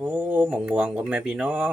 โอ้หมองม่วงกับแม่พี่น้อง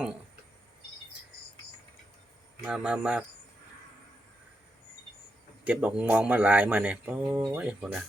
มามามาเก็บดอกม่วงมาหลายมาเนี่ยโอ้ยคนนะ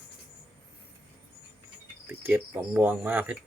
ไปเก็บดอกม่วงมาเพชร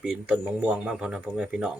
ปีนต้นมะม่วงมาพอนะพ่อแม่พี่น้อง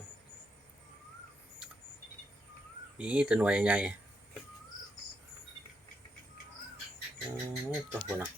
นี่ตัวหน่วยใหญ่โอ้ยตัวคนนะ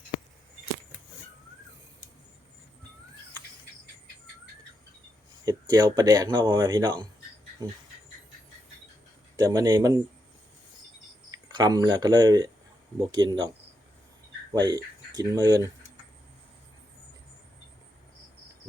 ห็ดเจียวปลาแดกเนาะพ่อแม่พี่น้องแต่มันนี่มันคำแล้วก็เลยบกินดอก ไว้กินเมิน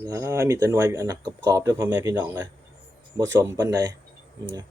แล้วมีแต่หน่วยอันนั้นกรอบๆด้วยพ่อแม่พี่น้องเลยบสมปันใดอืมเนี่ย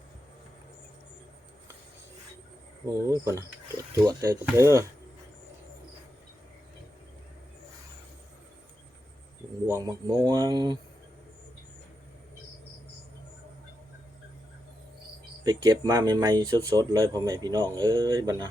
โอ้ยคนน่ะตรวจๆเลยกับเด้อม่วงมักม่วง ไปเก็บมาใหม่ๆสดๆเลยพ่อแม่พี่น้องเอ้ยบัดนะ